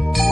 Bye.